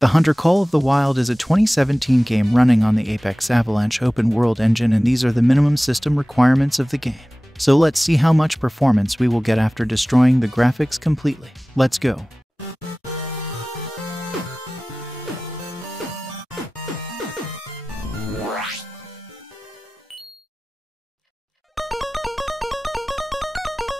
The Hunter Call of the Wild is a 2017 game running on the Apex Avalanche open world engine, and these are the minimum system requirements of the game. So let's see how much performance we will get after destroying the graphics completely. Let's go.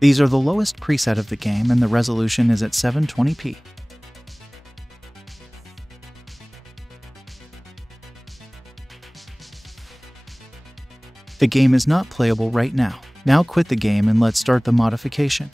These are the lowest preset of the game and the resolution is at 720p. The game is not playable right now. Now quit the game and let's start the modification.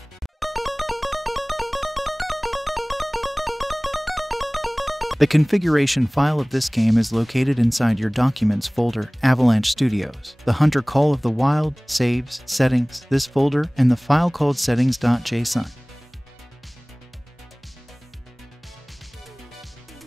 The configuration file of this game is located inside your Documents folder, Avalanche Studios, the Hunter Call of the Wild, Saves, Settings, this folder, and the file called settings.json.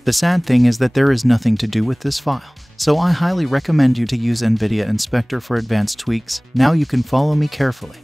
The sad thing is that there is nothing to do with this file, so I highly recommend you to use NVIDIA Inspector for advanced tweaks. Now you can follow me carefully.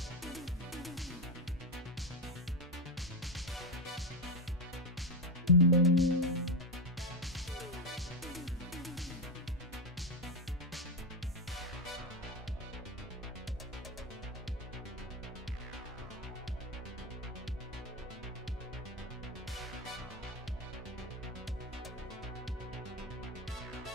Yeah.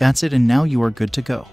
That's it and now you are good to go.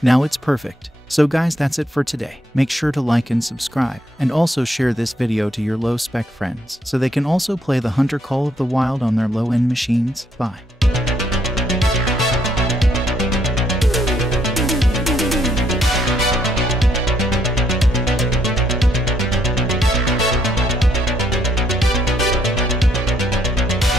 Now it's perfect. So guys that's it for today. Make sure to like and subscribe, and also share this video to your low spec friends so they can also play the Hunter Call of the Wild on their low end machines. Bye.